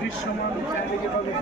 দৃশ্যমান চারিদিকে পাবে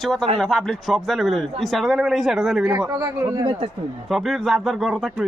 কিছু কথা না পাবলিক সব জানে বলে এই সাইডে জানে বলে এই সাইডে জানে বলে সবই যার যার ঘর থাকলে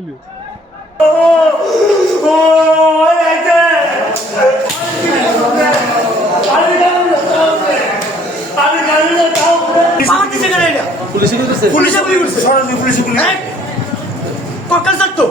পুলিশে পুলিশে গুলি হ্যাঁ কক্কাল তো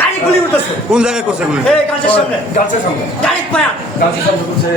গাড়ি গুলি করতেছে। কোন জায়গায় করছে গুলি? এই গাছের সামনে। গাছের সামনে। গাড়ি পায়া গাছের সামনে করছে।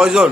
কয়জন?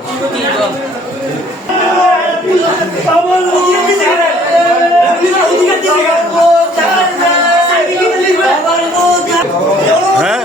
হ্যাঁ?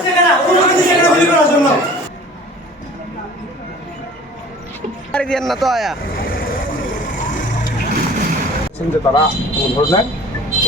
বলছেন যে তারা কোনো ধরনের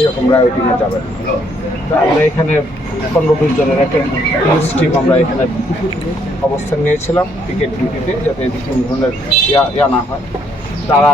এরকম রায়োটিংয়ে যাবে। তা আমরা এখানে পনেরো বিশ জনের একটা টিম আমরা এখানে অবস্থান নিয়েছিলাম পিকেট ডিউটিতে যাতে কোনো ধরনের ইয়া না হয়। তারা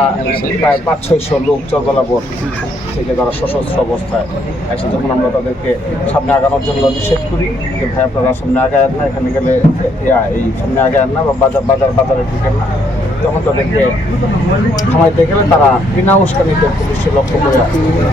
প্রায় পাঁচ ছয়শো লোক চলবলাবর থেকে তারা সশস্ত্র অবস্থায় এসে যখন আমরা তাদেরকে সামনে আগানোর জন্য নিষেধ করি যে, ভাই, আপনারা সামনে আগায় না, এখানে গেলে ইয়া, এই সামনে আগায় না বা বাজার বাজার, বাজারে ঢুকেন না। তখন তাদেরকে থামাইতে গেলে তারা বিনা উস্কানিতে পুলিশে লক্ষ্য করে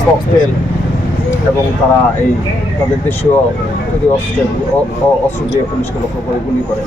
ককটেল এবং তারা এই তাদের দেশীয় যদি অস্ত্র অস্ত্র দিয়ে পুলিশকে লক্ষ্য করে গুলি করে।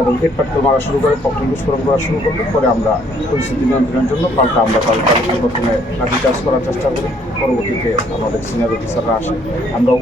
এবং পেটপাট্ট মারা শুরু করে ককটেল বিস্ফোরণ করা শুরু করলে পরে আমরা পরিস্থিতি নিয়ন্ত্রণের জন্য পাল্টা আমরা তাদের তাদেরকে প্রথমে লাঠি চার্জ করার চেষ্টা করি। পরবর্তীতে আমাদের সিনিয়র অফিসাররা আসে। আমরাও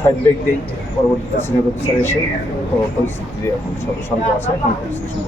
ফাইট ব্রেক দিই। পরবর্তীতে সিনিয়র অফিসার এসে পরিস্থিতি এখন সব শান্ত আছে। এখন পরিস্থিতি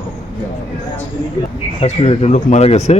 একটা লোক মারা গেছে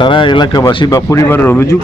তারা এলাকাবাসী বা পরিবারের অভিযোগ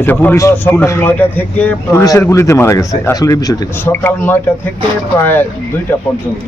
এটা পুলিশ সকাল পুলিশ নয়টা থেকে পুলিশের গুলিতে মারা গেছে। আসলে এই বিষয়টা সকাল নয়টা থেকে প্রায় দুইটা পর্যন্ত।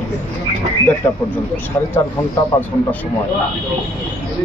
দেড়টা পর্যন্ত, সাড়ে চার ঘণ্টা, পাঁচ ঘণ্টা সময়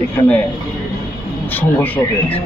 এখানে সংঘর্ষ হয়েছে।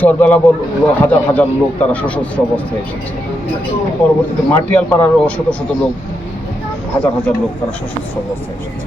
চরবেলা বল, হাজার হাজার লোক তারা সশস্ত্র অবস্থায় এসেছে। পরবর্তীতে মাটিয়াল পাড়ারও শত শত লোক, হাজার হাজার লোক তারা সশস্ত্র অবস্থায় এসেছে।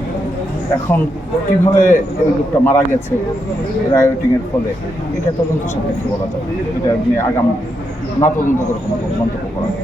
এখন কীভাবে এই লোকটা মারা গেছে রায়োটিং এর ফলে, এটা তদন্ত সাপেক্ষে বলা যায় এটা নিয়ে আগাম না তদন্ত করে কোনো মন্তব্য করা না।